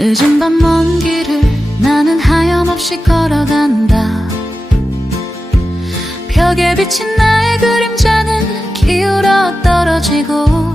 늦은 밤 먼 길을 나는 하염없이 걸어간다. 벽에 비친 나의 그림자는 기울어 떨어지고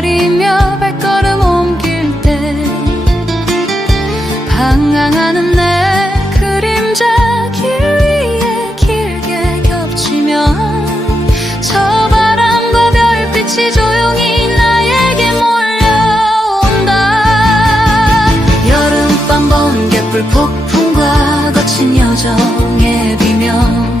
여정의 비명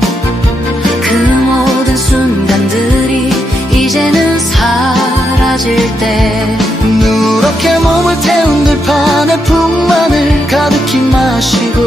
그 모든 순간들이 이제는 사라질 때. 누렇게 몸을 태운 들판에 풍만을 가득히 마시고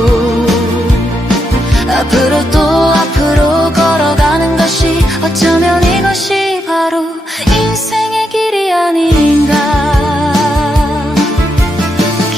앞으로 또 앞으로 걸어가는 것이 어쩌면 이것이 바로 인생의 길이 아닌가.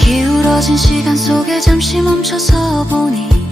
기울어진 시간 속에 잠시 멈춰서 보니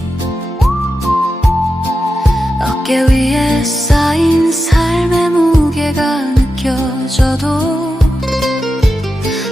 어깨 위에 쌓인 삶의 무게가 느껴져도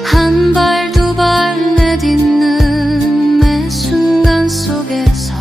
한 발 두 발 내딛는 매 순간 속에서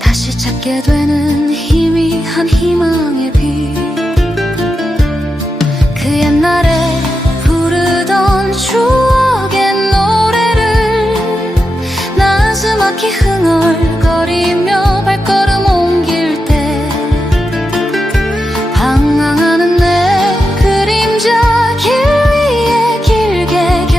다시 찾게 되는 희미한 희망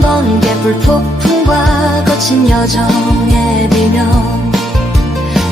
여름밤 번개 불 폭풍과 거친 여정의 비명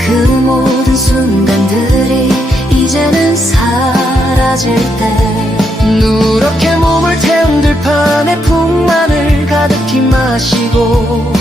그 모든 순간들이 이제는 사라질 때 누렇게 몸을 태운 들판에 풍만을 가득히 마시고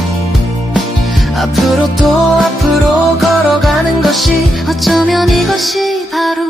앞으로 또 앞으로 걸어가는 것이 어쩌면 이것이 바로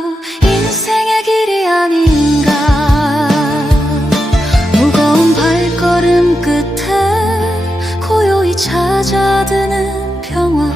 찾아드는 평화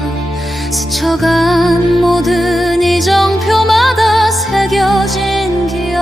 스쳐간 모든 이정표마다 새겨진 기억.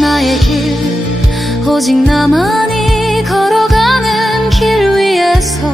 나의 길 오직 나만이 걸어가는 길 위에서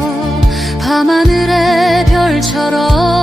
밤하늘의 별처럼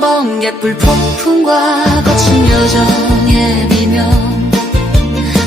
번개불 폭풍과 거친 여정의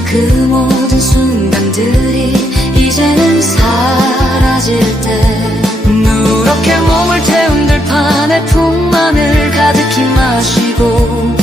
그 모든 순간들이 이제는 사라질 때 누렇게 몸을 태운 들판에 풍만을 가득히 마시고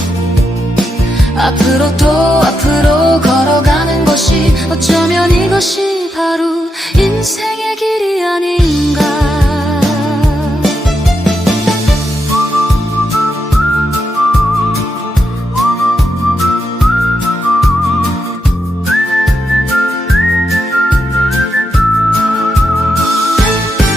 앞으로 또 앞으로 걸어가는 것이 어쩌면 이것이 바로